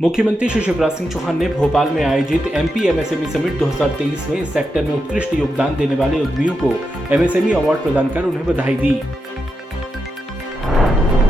मुख्यमंत्री श्री शिवराज सिंह चौहान ने भोपाल में आयोजित M P M MP MSME summit 2023 में इस सेक्टर में उत्कृष्ट योगदान देने वाले उद्यमियों को एमएसएमई अवार्ड प्रदान कर उन्हें बधाई दी।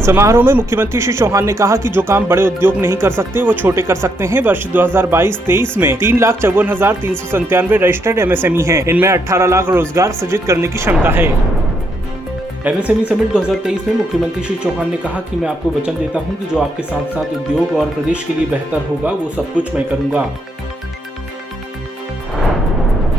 समारोह में मुख्यमंत्री श्री चौहान ने कहा कि जो काम बड़े उद्योग नहीं कर सकते, वो छोटे कर सकते हैं। वर्ष 2022-23 में तीन लाख चौवन हज़ार तीन सौ संतानवे रजिस्टर्ड एम एमएसएमई हैं। इनमें 18 लाख रोज़गार सृजित करने की क्षमता है। एमएसएमई समिट 2023 में मुख्यमंत्री श्री चौहान ने कहा कि मैं आपको वचन देता हूँ कि जो आपके साथ साथ उद्योग और प्रदेश के लिए बेहतर होगा, वो सब कुछ मैं करूँगा।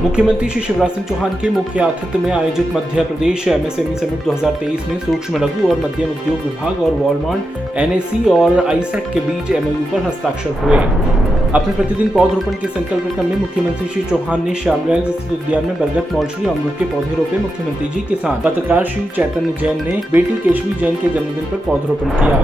मुख्यमंत्री श्री शिवराज सिंह चौहान के मुख्य आतिथ्य में आयोजित मध्य प्रदेश एमएसएमई समिट 2023 में सूक्ष्म लघु और मध्यम उद्योग विभाग और वॉलमार्ट एनएसी और आईसेक के बीच एमओयू पर हस्ताक्षर हुए। अपने प्रतिदिन पौधरोपण के संकल्प क्रम में मुख्यमंत्री श्री चौहान ने श्यामलाल स्थित उद्यान में बरगद मौलश्री अमरूद के पौधे रोपे। मुख्यमंत्री जी के साथ पत्रकार श्री चैतन्य जैन ने बेटी केशवी जैन के जन्मदिन पर पौधरोपण किया।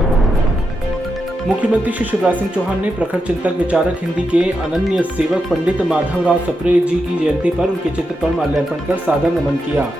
मुख्यमंत्री श्री शिवराज सिंह चौहान ने प्रखर चिंतक विचारक हिंदी के अनन्य सेवक पंडित माधवराव सप्रे जी की जयंती पर उनके चित्र पर माल्यार्पण कर सादर नमन किया।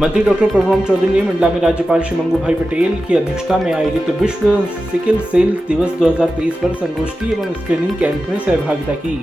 मंत्री डॉक्टर प्रभुराम चौधरी ने मंडला में राज्यपाल श्री मंगू भाई पटेल की अध्यक्षता में आयोजित विश्व सिकिल सेल दिवस 2023 पर संगोष्ठी एवं स्क्रीनिंग कैंप में सहभागिता की।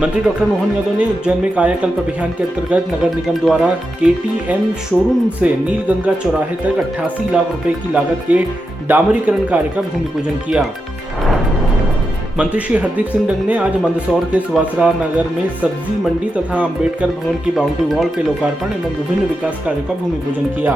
मंत्री डॉक्टर मोहन यादव ने उज्जैन में कायाकल्प अभियान के अंतर्गत नगर निगम द्वारा केटीएम शोरूम से नीलगंगा चौराहे तक अट्ठासी लाख रुपए की लागत के डामरीकरण कार्य का भूमि पूजन किया। मंत्री श्री हरदीप सिंह डंग ने आज मंदसौर के सुवासरा नगर में सब्ज़ी मंडी तथा अंबेडकर भवन की बाउंड्री वॉल के लोकार्पण एवं विभिन्न विकास कार्यों का भूमि पूजन किया।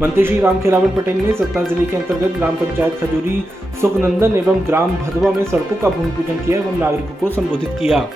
मंत्री श्री राम खेलावन पटेल ने सतना ज़िले के अंतर्गत ग्राम पंचायत खजूरी, सुखनंदन एवं ग्राम भदवा में सड़कों का भूमि पूजन किया एवं नागरिकों को संबोधित किया।